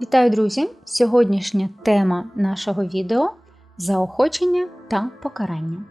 Вітаю, друзі! Сьогоднішня тема нашого відео заохочення та покарання.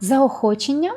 Заохочення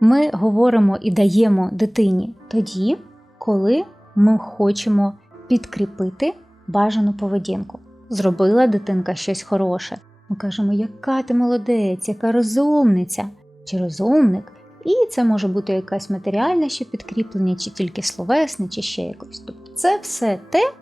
ми говоримо і даємо дитині тоді, коли ми хочемо підкріпити бажану поведінку. Зробила дитинка щось хороше. Ми кажемо, яка ти молодець, яка розумниця чи розумник. І це може бути якась матеріальне ще підкріплення, чи тільки словесне, чи ще якось. Тобто це все те,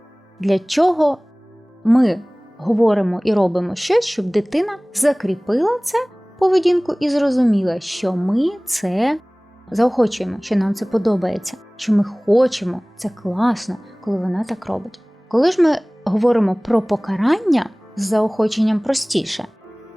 для чого ми говоримо і робимо щось, щоб дитина закріпила це поведінку і зрозуміла, що ми це заохочуємо, що нам це подобається, що ми хочемо, це класно, коли вона так робить. Коли ж ми говоримо про покарання з заохоченням простіше,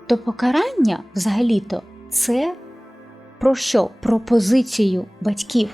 то покарання взагалі-то це про що? Про позицію батьків,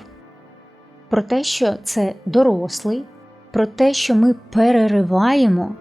про те, що це дорослий, про те, що ми перериваємо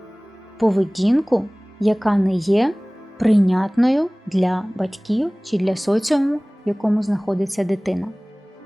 поведінку, яка не є прийнятною для батьків чи для соціуму, в якому знаходиться дитина.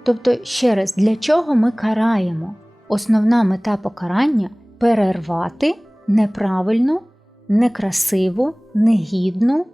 Тобто, ще раз, для чого ми караємо? Основна мета покарання перервати неправильну, некрасиву, негідну,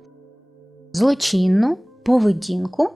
злочинну поведінку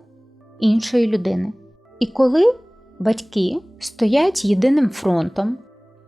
іншої людини. І коли батьки стоять єдиним фронтом,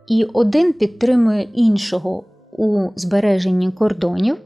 і один підтримує іншого у збереженні кордонів,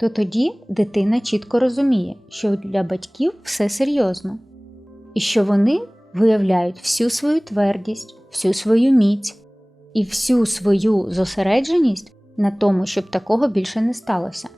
то тоді дитина чітко розуміє, що для батьків все серйозно, і що вони виявляють всю свою твердість, всю свою міць і всю свою зосередженість на тому, щоб такого більше не сталося.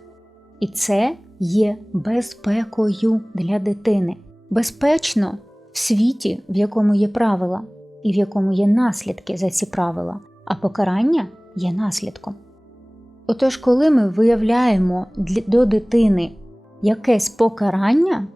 І це є безпекою для дитини. Безпечно в світі, в якому є правила, і в якому є наслідки за ці правила, а покарання є наслідком. Отож, коли ми виявляємо до дитини якесь покарання,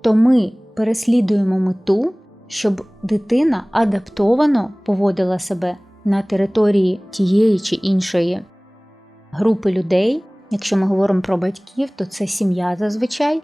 то ми переслідуємо мету, щоб дитина адаптовано поводила себе на території тієї чи іншої групи людей. Якщо ми говоримо про батьків, то це сім'я зазвичай.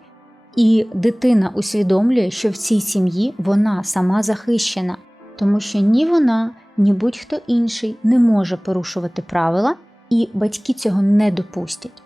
І дитина усвідомлює, що в цій сім'ї вона сама захищена, тому що ні вона, ні будь-хто інший не може порушувати правила, і батьки цього не допустять.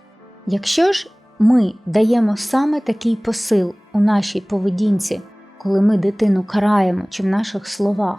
Якщо ж ми даємо саме такий посил у нашій поведінці, коли ми дитину караємо чи в наших словах,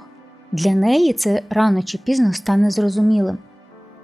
для неї це рано чи пізно стане зрозумілим.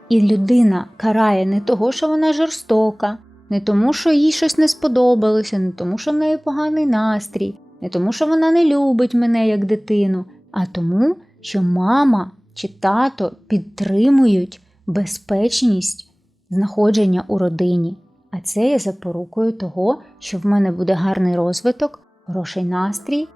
І людина карає не того, що вона жорстока, не тому, що їй щось не сподобалося, не тому, що в неї поганий настрій, не тому, що вона не любить мене як дитину, а тому, що мама чи тато підтримують безпечність знаходження у родині. А це є запорукою того, що в мене буде гарний розвиток, хороший настрій,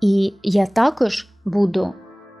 і я також буду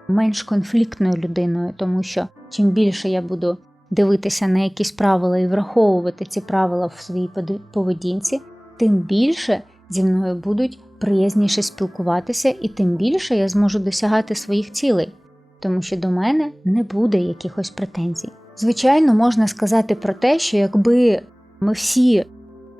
менш конфліктною людиною, тому що чим більше я буду дивитися на якісь правила і враховувати ці правила в своїй поведінці, тим більше зі мною будуть приязніше спілкуватися, і тим більше я зможу досягати своїх цілей, тому що до мене не буде якихось претензій. Звичайно, можна сказати про те, що якби ми всі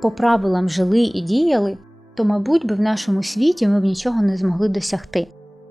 по правилам жили і діяли, то, мабуть, би в нашому світі ми б нічого не змогли досягти.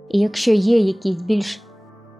І якщо є якийсь більш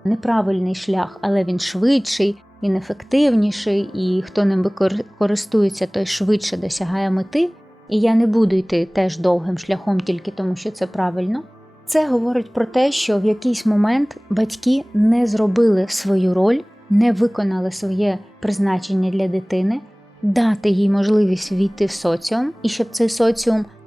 неправильний шлях, але він швидший, він ефективніший, і хто ним користується, той швидше досягає мети, і я не буду йти теж довгим шляхом тільки тому, що це правильно. Це говорить про те, що в якийсь момент батьки не зробили свою роль, не виконали своє призначення для дитини, дати їй можливість війти в соціум і щоб цей соціум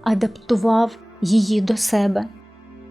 адаптував її до себе.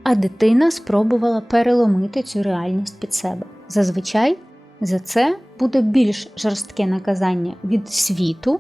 А дитина спробувала переломити цю реальність під себе. Зазвичай за це буде більш жорстке наказання від світу,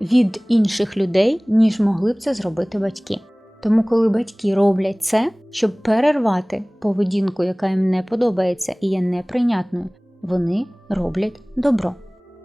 від інших людей, ніж могли б це зробити батьки. Тому, коли батьки роблять це, щоб перервати поведінку, яка їм не подобається і є неприйнятною, вони роблять добро.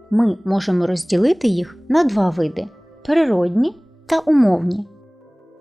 Ми можемо розділити їх на два види природні та умовні.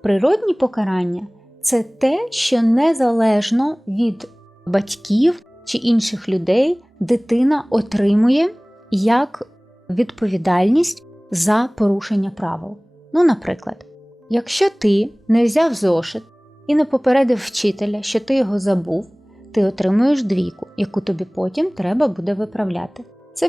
Природні покарання це те, що незалежно від батьків чи інших людей дитина отримує як відповідальність за порушення правил. Ну, наприклад, якщо ти не взяв зошит і не попередив вчителя, що ти його забув, ти отримуєш двійку, яку тобі потім треба буде виправляти. це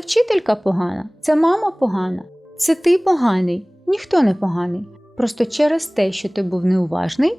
вчителька погана, це мама погана, це ти поганий, ніхто не поганий. Просто через те, що ти був неуважний,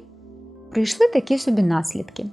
прийшли такі собі наслідки.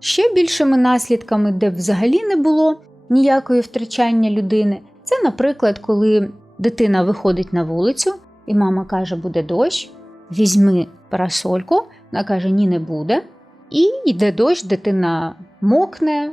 Ще більшими наслідками, де взагалі не було ніякої втрачання людини, це, наприклад, коли дитина виходить на вулицю, і мама каже, буде дощ, візьми парасольку, вона каже, ні, не буде. І йде дощ, дитина мокне,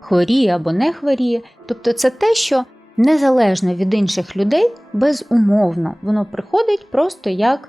хворіє або не хворіє. Тобто це те, що незалежно від інших людей, безумовно, воно приходить просто як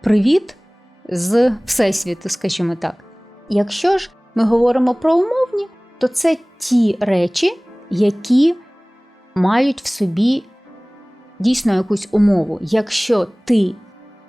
привіт з Всесвіту, скажімо так. Якщо ж ми говоримо про умовні, то це ті речі, які мають в собі дійсно якусь умову. Якщо ти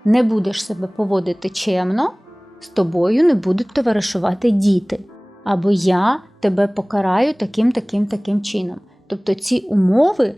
не будеш себе поводити чемно, з тобою не будуть товаришувати діти. Або я тебе покараю таким, таким, таким чином. Тобто ці умови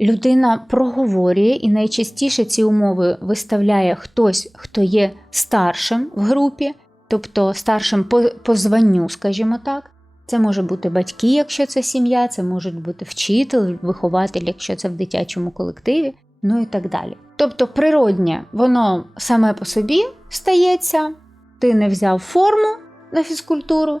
людина проговорює, і найчастіше ці умови виставляє хтось, хто є старшим в групі, тобто старшим по, по званню, скажімо так. Це може бути батьки, якщо це сім'я, це можуть бути вчитель, вихователь, якщо це в дитячому колективі, ну і так далі. Тобто, природнє, воно саме по собі стається, ти не взяв форму на фізкультуру,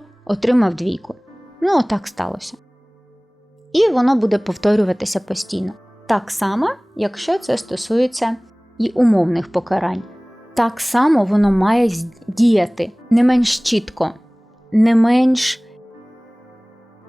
отримав двійку. Ну, отак сталося. І воно буде повторюватися постійно. Так само, якщо це стосується і умовних покарань. Так само воно має діяти не менш чітко, не менш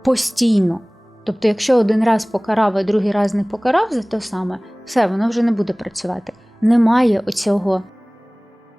постійно. Тобто, якщо один раз покарав, а другий раз не покарав за те саме, все, воно вже не буде працювати. Немає оцього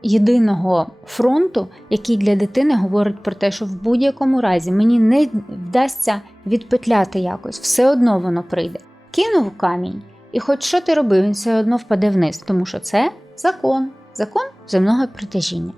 єдиного фронту, який для дитини говорить про те, що в будь-якому разі мені не вдасться відпетляти якось, все одно воно прийде. Кинув камінь, і хоч що ти робив, він все одно впаде вниз, тому що це закон, закон земного притяжіння.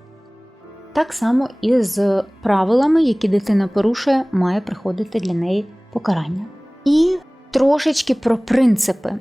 Так само і з правилами, які дитина порушує, має приходити для неї покарання. І трошечки про принципи.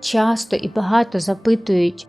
Часто і багато запитують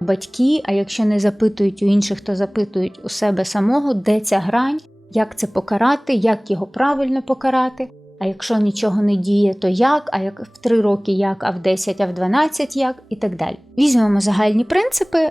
батьки, а якщо не запитують у інших, то запитують у себе самого, де ця грань, як це покарати, як його правильно покарати. А якщо нічого не діє, то як, а як в 3 роки як, а в 10, а в 12 як, і так далі. Візьмемо загальні принципи,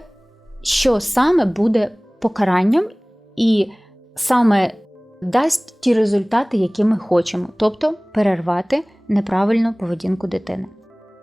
що саме буде покаранням, і саме дасть ті результати, які ми хочемо, тобто перервати неправильну поведінку дитини.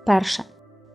Перше,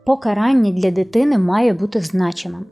покарання для дитини має бути значимим.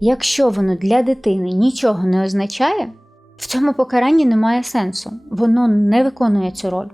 Якщо воно для дитини нічого не означає, в цьому покаранні немає сенсу, воно не виконує цю роль.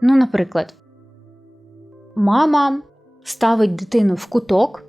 Ну, наприклад, мама ставить дитину в куток,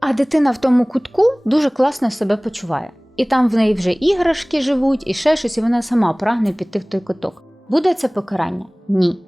а дитина в тому кутку дуже класно себе почуває. І там в неї вже іграшки живуть, і ще щось, і вона сама прагне піти в той куток. Буде це покарання? Ні.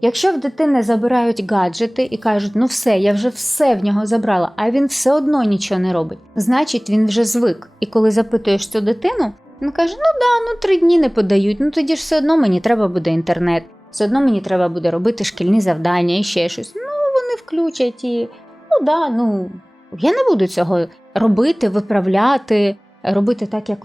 Якщо в дитини забирають гаджети і кажуть, ну все, я вже все в нього забрала, а він все одно нічого не робить, значить він вже звик. І коли запитуєш цю дитину, він каже: Ну да, ну три дні не подають, ну тоді ж все одно мені треба буде інтернет, все одно мені треба буде робити шкільні завдання і ще щось. Ну, вони включать і ну да, ну я не буду цього робити, виправляти робити так, як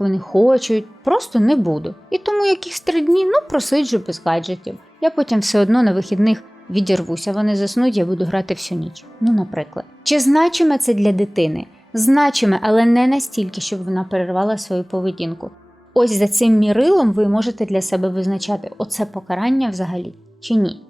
вони хочуть, просто не буду. І тому якісь три дні ну просиджу без гаджетів. Я потім все одно на вихідних відірвуся, вони заснуть, я буду грати всю ніч. Ну, наприклад. Чи значиме це для дитини? Значиме, але не настільки, щоб вона перервала свою поведінку. Ось за цим мірилом ви можете для себе визначати, оце покарання взагалі чи ні.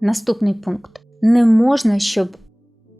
Наступний пункт: не можна, щоб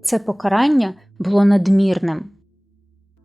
це покарання було надмірним.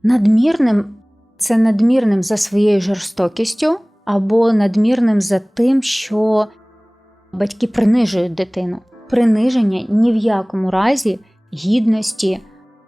Надмірним це надмірним за своєю жорстокістю, або надмірним за тим, що батьки принижують дитину. Приниження ні в якому разі гідності,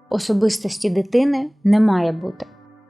особистості дитини не має бути.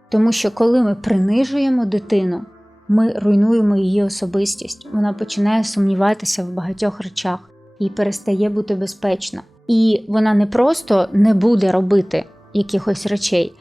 Тому що коли ми принижуємо дитину, ми руйнуємо її особистість, вона починає сумніватися в багатьох речах і перестає бути безпечна. І вона не просто не буде робити якихось речей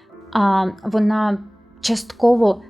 вона частково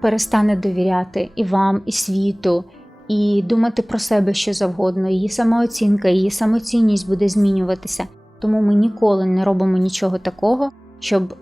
перестане довіряти і вам, і світу, і думати про себе що завгодно. Її самооцінка, її самоцінність буде змінюватися. Тому ми ніколи не робимо нічого такого, щоб,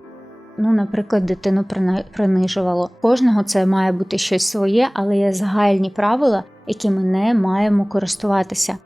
ну, наприклад, дитину принижувало. Кожного це має бути щось своє, але є загальні правила, якими не маємо користуватися.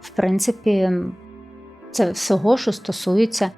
в принципі, це всього, що стосується,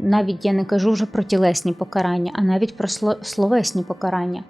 навіть я не кажу вже про тілесні покарання, а навіть про словесні покарання.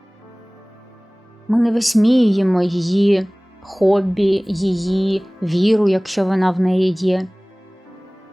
Ми не висміюємо її хобі, її віру, якщо вона в неї є.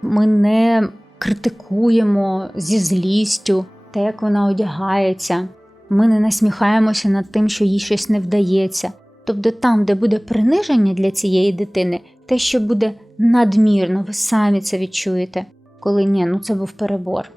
Ми не критикуємо зі злістю те, як вона одягається. Ми не насміхаємося над тим, що їй щось не вдається. Тобто там, де буде приниження для цієї дитини, те, що буде надмірно, ви самі це відчуєте, коли ні, ну це був перебор.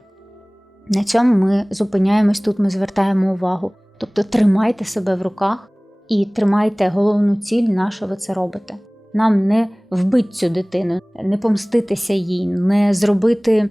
На цьому ми зупиняємось тут, ми звертаємо увагу. Тобто тримайте себе в руках і тримайте головну ціль, на що ви це робите. Нам не вбити цю дитину, не помститися їй, не зробити,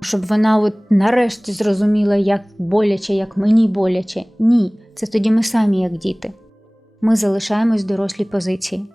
щоб вона от нарешті зрозуміла, як боляче, як мені боляче. Ні, це тоді ми самі, як діти. Ми залишаємось в дорослій позиції.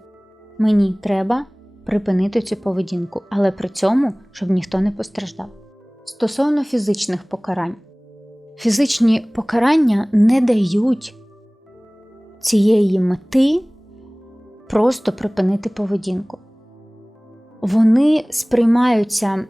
Мені треба припинити цю поведінку, але при цьому, щоб ніхто не постраждав. Стосовно фізичних покарань, фізичні покарання не дають цієї мети просто припинити поведінку. Вони сприймаються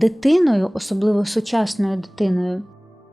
дитиною, особливо сучасною дитиною,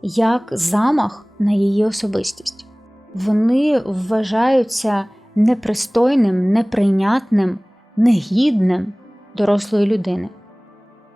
як замах на її особистість. Вони вважаються непристойним, неприйнятним, негідним дорослої людини.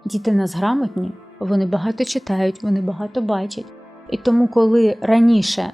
Діти нас грамотні, вони багато читають, вони багато бачать. І тому, коли раніше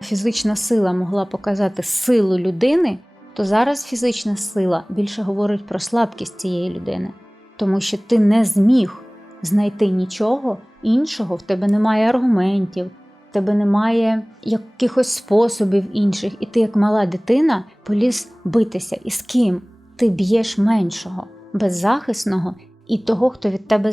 фізична сила могла показати силу людини, то зараз фізична сила більше говорить про слабкість цієї людини, тому що ти не зміг знайти нічого іншого, в тебе немає аргументів, в тебе немає якихось способів інших, і ти, як мала дитина, поліз битися. І з ким ти б'єш меншого, беззахисного і того, хто від тебе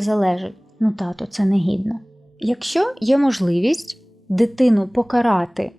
залежить. Ну, тато, це негідно. Якщо є можливість дитину покарати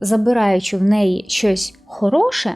забираючи в неї щось хороше,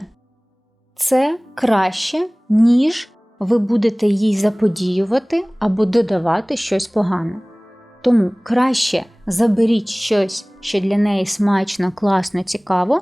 це краще, ніж ви будете їй заподіювати або додавати щось погане. Тому краще заберіть щось, що для неї смачно, класно, цікаво,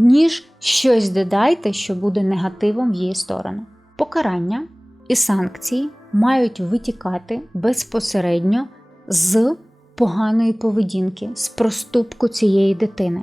ніж щось додайте, що буде негативом в її сторону. Покарання і санкції мають витікати безпосередньо з поганої поведінки, з проступку цієї дитини.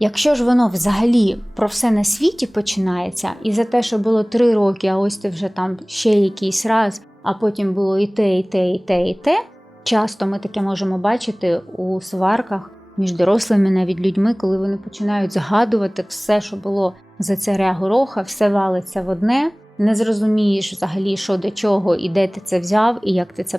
Якщо ж воно взагалі про все на світі починається, і за те, що було три роки, а ось ти вже там ще якийсь раз, а потім було і те, і те, і те, і те. Часто ми таке можемо бачити у сварках між дорослими, навіть людьми, коли вони починають згадувати все, що було за царя гороха, все валиться в одне. Не зрозумієш взагалі, що до чого, і де ти це взяв, і як ти це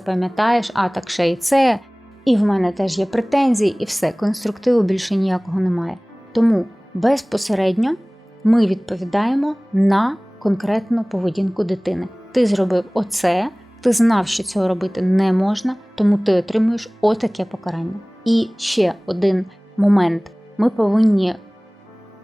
пам'ятаєш, а так ще і це. І в мене теж є претензії, і все, конструктиву більше ніякого немає. Тому безпосередньо ми відповідаємо на конкретну поведінку дитини. Ти зробив оце, ти знав, що цього робити не можна, тому ти отримуєш отаке покарання. І ще один момент: ми повинні,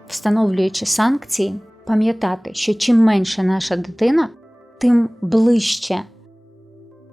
встановлюючи санкції, пам'ятати, що чим менше наша дитина, тим ближче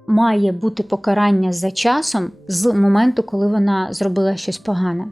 має бути покарання за часом з моменту, коли вона зробила щось погане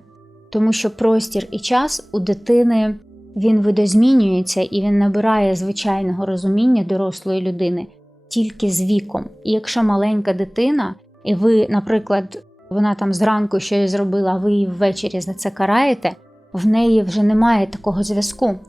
тому що простір і час у дитини він видозмінюється і він набирає звичайного розуміння дорослої людини тільки з віком. І якщо маленька дитина, і ви, наприклад, вона там зранку щось зробила, а ви її ввечері за це караєте, в неї вже немає такого зв'язку.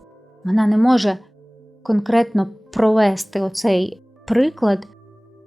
Вона не може конкретно провести оцей приклад,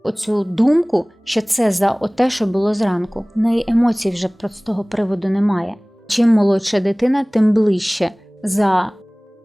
оцю думку, що це за те, що було зранку. В неї емоцій вже з того приводу немає. Чим молодша дитина, тим ближче за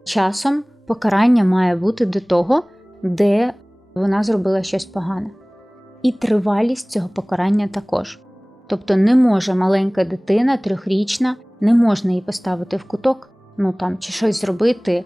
часом покарання має бути до того, де вона зробила щось погане. І тривалість цього покарання також. Тобто не може маленька дитина, трьохрічна, не можна її поставити в куток, ну там, чи щось зробити,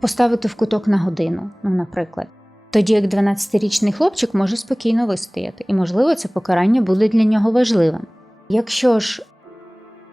поставити в куток на годину, ну, наприклад. Тоді як 12-річний хлопчик може спокійно вистояти, і, можливо, це покарання буде для нього важливим. Якщо ж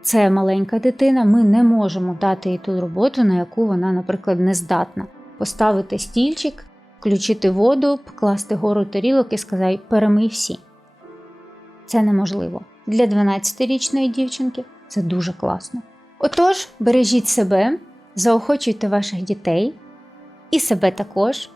це маленька дитина, ми не можемо дати їй ту роботу, на яку вона, наприклад, не здатна. Поставити стільчик, включити воду, покласти гору тарілок і сказати перемий всі. Це неможливо. Для 12-річної дівчинки це дуже класно. Отож, бережіть себе, заохочуйте ваших дітей і себе також.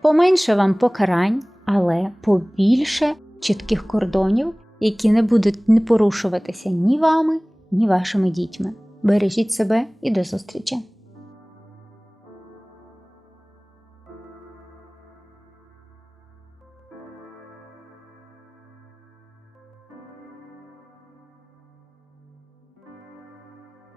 Поменше вам покарань, але побільше чітких кордонів, які не будуть не порушуватися ні вами, ні вашими дітьми. Бережіть себе і до зустрічі!